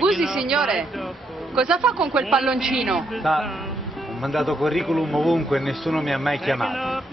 Scusi signore, cosa fa con quel palloncino? Sa, ho mandato curriculum ovunque e nessuno mi ha mai chiamato.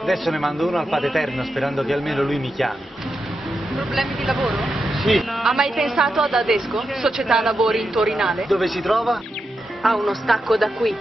Adesso ne mando uno al Padre Eterno sperando che almeno lui mi chiami. Problemi di lavoro? Sì. Ha mai pensato ad Adesco, società lavori in Torinale? Dove si trova? A uno stacco da qui.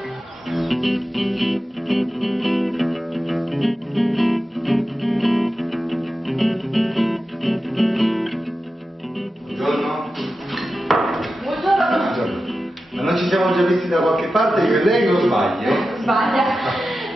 Ci siamo già visti da qualche parte? Io e lei o sbaglio? Sbaglia.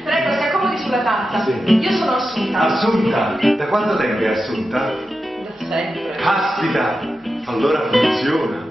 Prego, si accomodi sulla tazza. Sì. Io sono Assunta. Assunta! Da quanto tempo è assunta? Da sempre. Caspita! Allora funziona.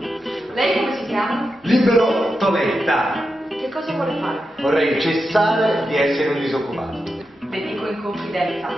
Lei come si chiama? Libero Toletta! Che cosa vuole fare? Vorrei cessare di essere un disoccupato. Le dico in confidenza.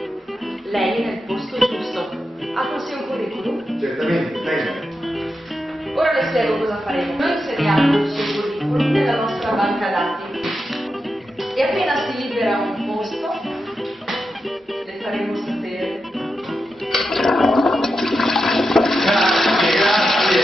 Lei è nel posto giusto. Ha con sé un curriculum? Certamente, prego. Ora le spiego cosa faremo. Noi inseriamo nella nostra banca dati. E appena si libera un posto, le faremo sapere. Grazie, grazie!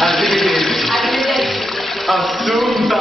Arrivederci! Arrivederci. Assunta!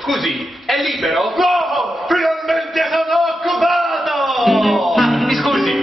Scusi, è libero? No! Finalmente sono occupato! Ah, mi scusi.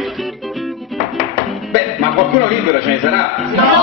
Beh, ma qualcuno libero ce ne sarà. No!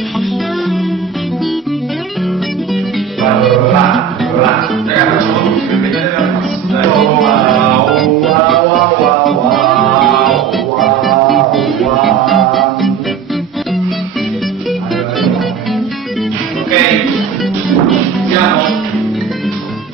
piano,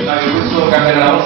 ma che questo cambierà la